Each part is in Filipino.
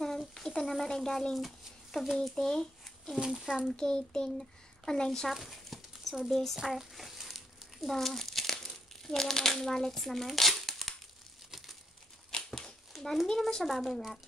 parcel. Ito naman ay galing Cavite and from K10 online shop. So, these are the yayamanin wallets naman. Dahil hindi naman siya bubble wrap.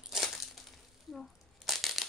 No.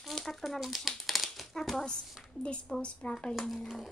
Kaya cut ko na lang siya. Tapos, dispose properly na lang.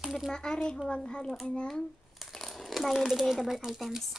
Hanggat maaari, huwag haluan ng biodegradable items.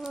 So,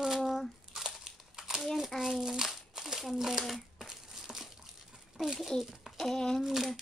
ayan ay December 28. And,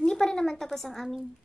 hindi pa rin naman tapos ang aming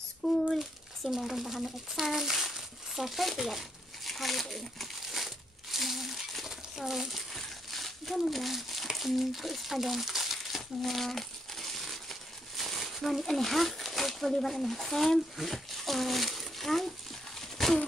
school kasi meron pa kami exam sa 30th holiday. So, ganun na. Um, tiis pa din. Mga one and a half, hopefully one and a half sem, or right? Two,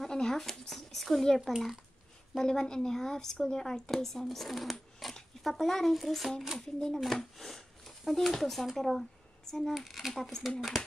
one and a half school year pala. Bali, one and a half school year or three sems naman. If papala rin three sem, if hindi naman, pwede yung two sem, pero sana matapos din agad.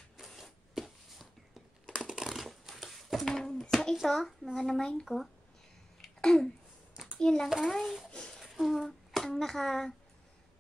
Ayan. So, ito, mga namain ko, yun lang. Ay uh, ang naka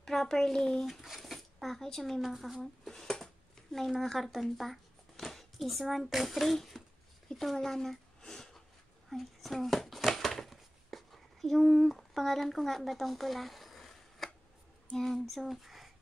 properly package may mga kahon. May mga karton pa. Is 1, 2, 3 ito wala na. Okay, so yung pangalan ko nga batong pula yan so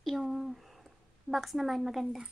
yung box naman maganda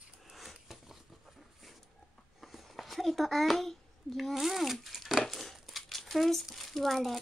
so ito ay yan first wallet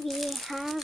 we have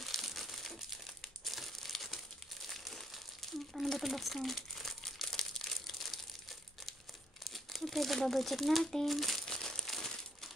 paano ba ito buksan? Siyempre, double check natin.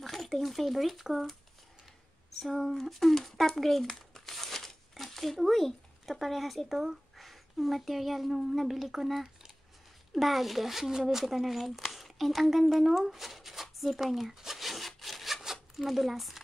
Baka ito yung favorite ko. So, top grade. Top grade. Uy! Ito parehas ito. Yung material nung nabili ko na bag. Yung Vuitton na red. And ang ganda nung zipper niya. Madulas.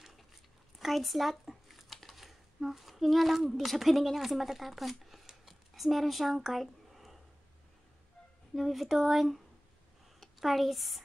Card slot. No? Yun nga lang, hindi siya pwedeng ganyan kasi matatapon. Tapos meron siyang card. Louis Vuitton, Paris.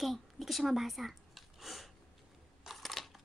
Okay, hindi ko siya mabasa.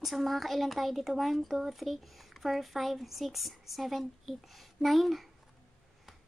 So, mga kailan tayo dito? 1, 2, 3, 4, 5, 6, 7, 8, 9.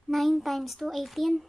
9 times 2, 18.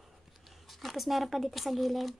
Tapos meron pa dito sa gilid.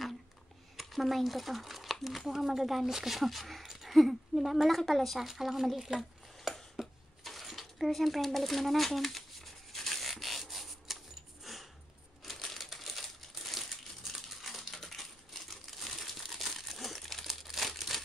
Ayan. Mamain ko to. Mukhang magagamit ko to. diba? Malaki pala siya. Kala ko maliit lang. Pero syempre, balik muna natin.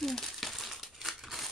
Hmm.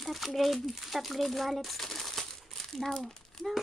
Top grade, top grade wallets. Daw. Daw.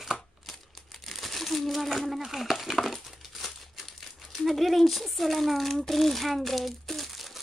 Kasi niwala naman ako. Nagre-range sila ng 300 to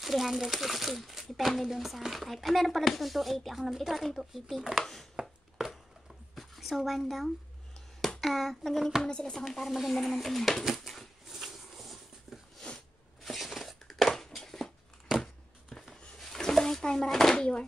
350. Depende dun sa type. Ah, meron pala dito 280. Ako naman. Ito ating 280. So, one down. Ah, tanggalin ko muna sila sa para maganda naman tingnan. So, meron tayo maraming Dior.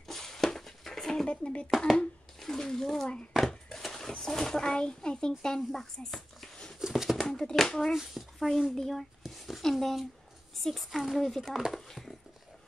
So, bet na bet ang Dior. So, ito ay, I think, 10 boxes. 1, 2, 3, 4. 4 yung Dior. And then, 6 ang Louis Vuitton.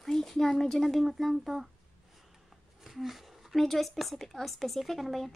Ay, yan. Medyo nabingot lang to. Hmm. Medyo specific. Oh, specific. Ano ba yun?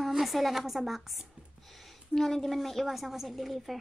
Um, maselan ako sa box. Nga lang, di man may iwasan ko sa deliver.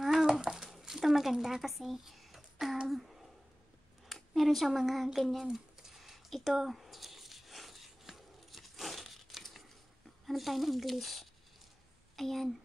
Wow. Ito maganda kasi um, meron siyang mga ganyan. Ito ano tayo ng English? Ayan.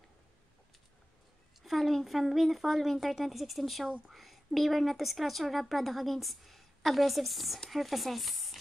Following from Win Fall Winter 2016 show. Beware not to scratch or rub product against abrasive surfaces.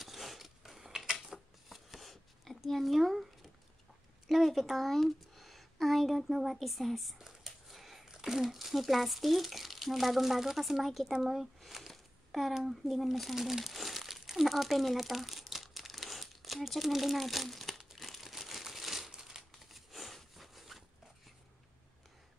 At yan yung Louis Vuitton. I don't know what it says. May plastic. No, bagong-bago kasi makikita mo eh. Parang hindi man masyadong na-open nila to. Pero check na din natin.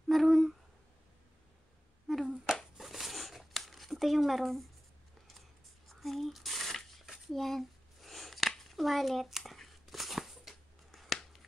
Maroon. Maroon. Ito yung maroon. Okay. Yan. Wallet.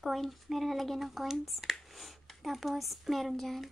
coin. Meron nalagyan ng coins. Tapos, meron dyan.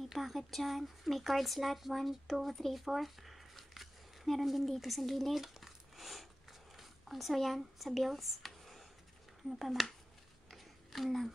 May packet dyan. May card slot. 1, 2, 3, 4. Meron din dito sa gilid. Also, yan. Sa bills. Ano pa ba? Ano lang.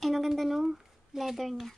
Ay, ang ganda nung leather niya.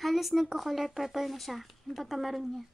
Halos nagko-color purple na siya. Yung pagkamaroon niya.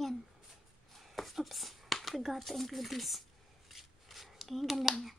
Yan. Oops. Forgot to include this. Okay, ganda niya.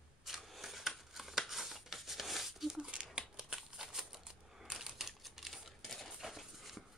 Ito.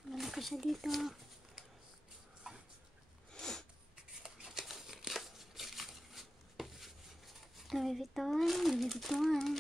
Wala ko siya dito. Louis Vuitton, Louis Vuitton.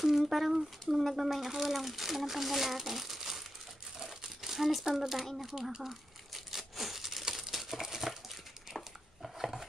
Hmm, parang nung nagmamain ako, walang, walang pang lalaki. Halos pang babae nakuha ko.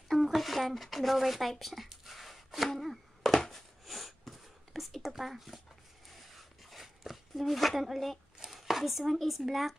Ang cute yan. Drawer type siya. Ayan ah. Tapos ito pa. Louis Vuitton uli. This one is black.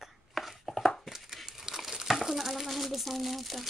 Hindi ko lang alam anong design na ito.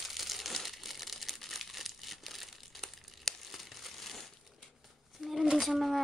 Meron din siyang mga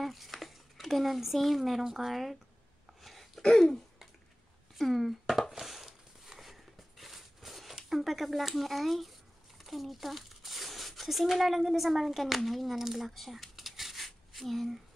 ganun. Same. Merong card. mm. Ang pagka-black niya ay ganito. So, similar lang din sa maroon kanina. Yung nga lang black siya. Yan.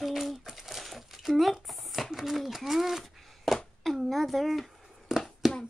Okay. Next, we have another one.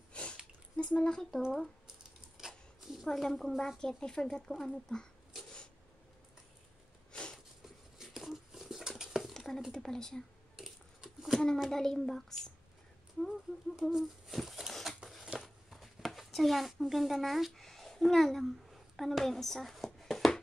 Mas malaki to. Hindi ko alam kung bakit. I forgot kung ano to. Ito pala, dito pala siya. Ako sana madali yung box. So yan, ang ganda na. Yun nga lang. Paano ba yung isa?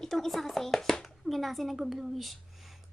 Itong isa kasi, ang ganda kasi nag-bluish.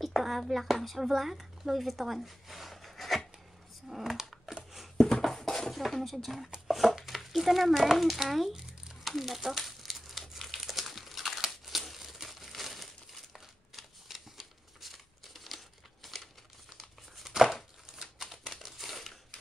Ito ah, black lang siya. Black, Louis Vuitton. So, Draw ko na siya dyan. Ito naman ay, ano to?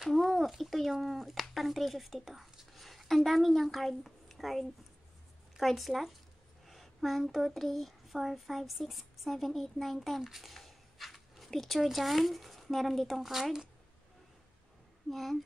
Oh, ito yung, parang 350 to. Ang dami niyang card, card, card slot. 1, 2, 3, 4, 5, 6, 7, 8, 9, 10. Picture dyan. Meron ditong card. Yan.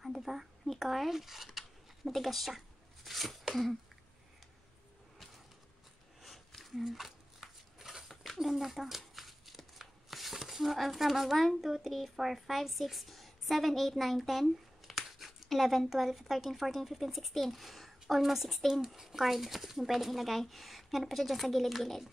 Ah, diba? May card. Matigas siya. Ganda to. Uh, from a 1, 2, 3, 4, 5, 6, 7, 8, 9, 10, 11, 12, 13, 14, 15, 16. Almost 16 card yung pwedeng ilagay. Meron pa siya dyan sa gilid-gilid.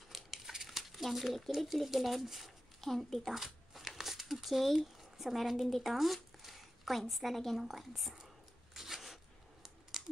Yan, gilid, gilid, gilid, gilid. And dito. Okay. So, meron din dito coins. Lalagyan ng coins.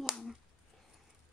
Yan.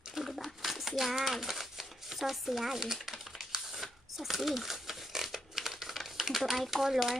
Okay, diba? Sosyal. Sosyal. Sosi. Ito ay color.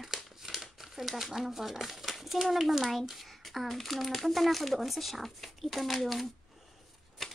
Forgot ko anong color. Kasi nung nagmamine, um, nung napunta na ako doon sa shop, ito na yung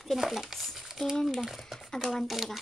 pinaflex. And, agawan talaga.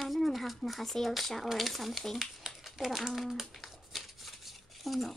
Ano nung naka, naka-sale siya or something. Pero ang, ano,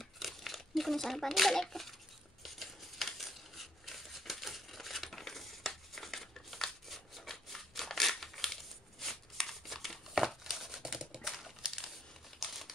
hindi ko na siya paano balik.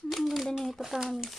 Ang ganda na ito, promise.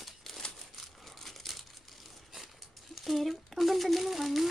Pero, ang ganda ng ano,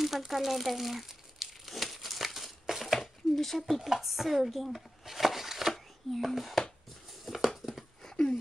yung pagka-leather niya. Hindi siya pipitsugin. Yan. Mhm.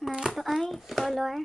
Na ito ay color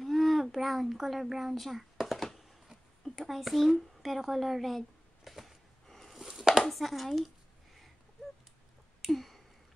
ah, brown. Color brown siya. Ito ay same, pero color red. Isa ay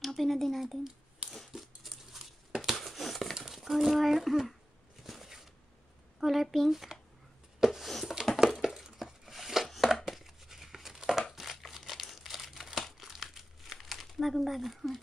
open na din natin. Color color pink. Bagong-bago. Hmm.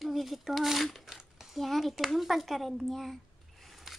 Louis Yan, ito yung pagka-red niya.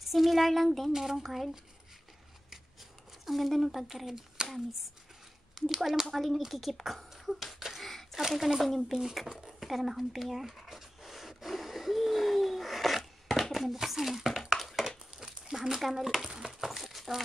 Similar lang din, merong card. Ang ganda ng pagka-red, promise. Hindi ko alam kung alin yung ikikip ko. Sa so, ko na din yung pink para makompare nabuksan ah? Baka magkamali ako. Ito.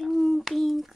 Yung pink.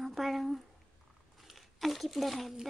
ah, parang I'll keep the red.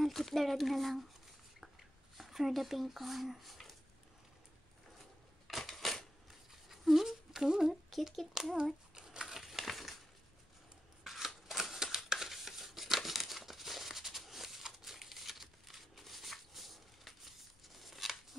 I'll keep the red na lang for the pink one. Hmm, good. Cute, cute, cute.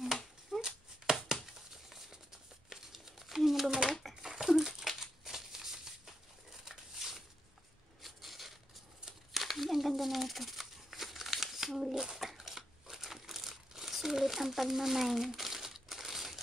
Yan. Hmm. Ayun na bumalik. Ay, ang ganda na ito. Sulit. Sulit ang pagmamine.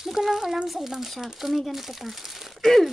Hindi ko lang alam sa ibang shop kung may ganito pa.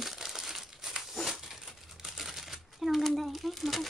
Pero ang ganda eh. Ay, naku.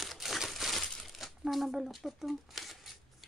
Mamabulok po itong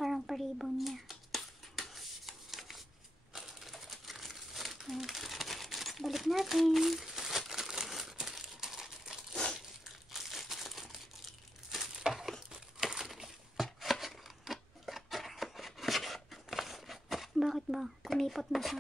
parang paribon niya. Ayan. Balik natin. Bakit ba? Kumipot na siya.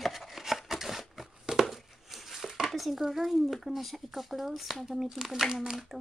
Ito siguro hindi ko na siya i-close. Gagamitin ko din naman ito.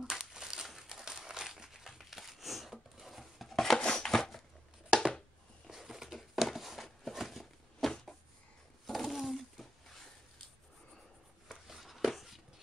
Ayan.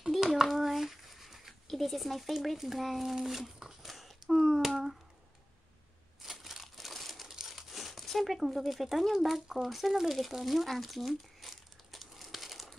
Dior. This is my favorite brand. Siyempre, kung Louis Vuitton yung bag ko, so Louis Vuitton yung aking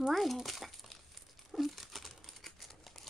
wallet. Hmm.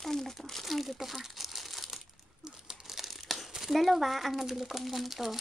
Paano ba to? Ay, dito ka. Dalawa ang nabili kong ganito.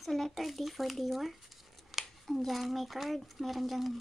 So, letter D for Dior. Andyan, may card. Meron dyan,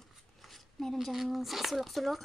meron dyan sa sulok-sulok.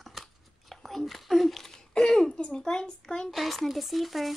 Coin. Yes, may coin, coin purse na deceiver.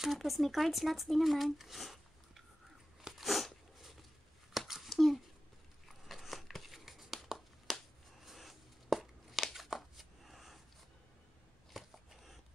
Tapos may card slots din naman. Yan.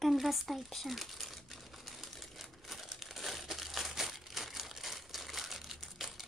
Canvas type siya.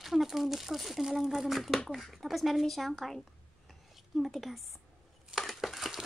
Kung napunit ko, ito na lang yung gagamitin ko. Tapos meron din siya ang card. Yung matigas.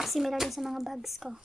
Similar din sa mga bags ko.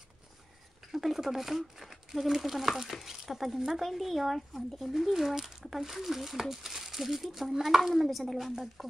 Napali ko pa ba ito? Gagamitin ko na to. Kapag yung bag ko ay Dior, o hindi ay Dior. Kapag hindi, hindi Louis Vuitton. Maano lang naman doon sa dalawang bag ko.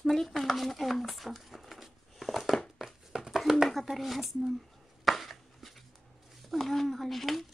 Maliit pa naman yung Hermes ko. Ano yung kaparehas nun? Walang nakalagay.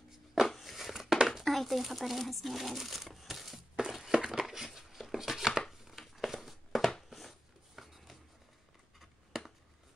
Ah, ito yung kaparehas niya red.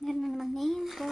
Meron na namang name ko.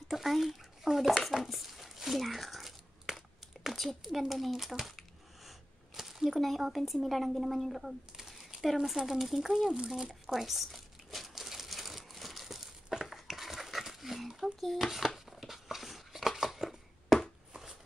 Ito ay, oh, this is one is black. Legit, ganda na ito. Hindi ko na i-open, similar lang din naman yung loob. Pero mas gagamitin ko yung red, of course. Ayan, okay.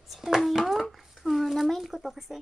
So, ito na yung, uh, na-mind ko to kasi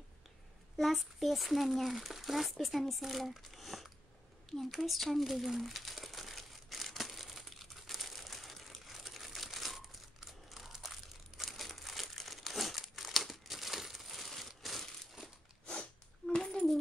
last piece na niya. Last piece na ni seller. Yan, Christian Dior.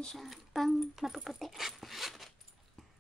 Din siya. Pang mapuputi.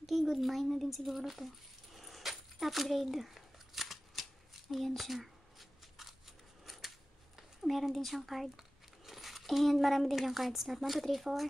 Okay, good mind na din siguro to. Top grade. Ayan siya. Meron din siyang card. And marami din siyang card slot. 1, 2, 3, 4,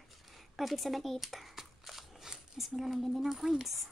5, 6, 7, 8. Mas malalagyan din ng coins.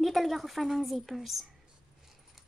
Hindi talaga ako fan ng zippers.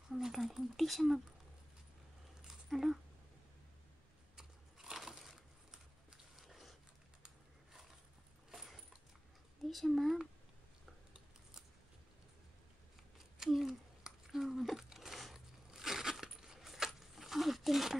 Oh my god, hindi siya mag... Ano? Hindi siya mag... Yun. Oh. Ang itim pa.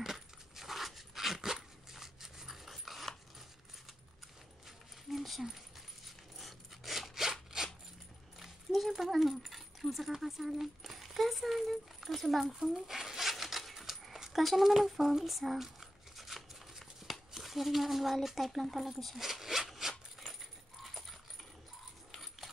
siya. Hindi siya pang ano, pang sa kakasalan. Kasalan. Kaso ba ang phone? Kaso naman ang phone, isa. Pero nga, ang wallet type lang talaga siya.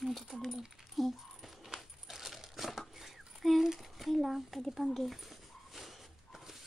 Medyo tagilid. Eh. Well, okay lang. Pwede pang gift.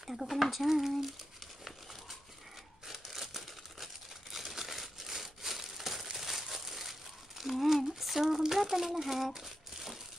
Tago ko lang dyan. Ayan. So, kompleto na lahat.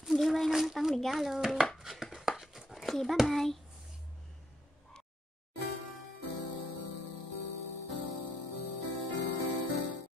Giveaway naman pang regalo. Okay, bye-bye.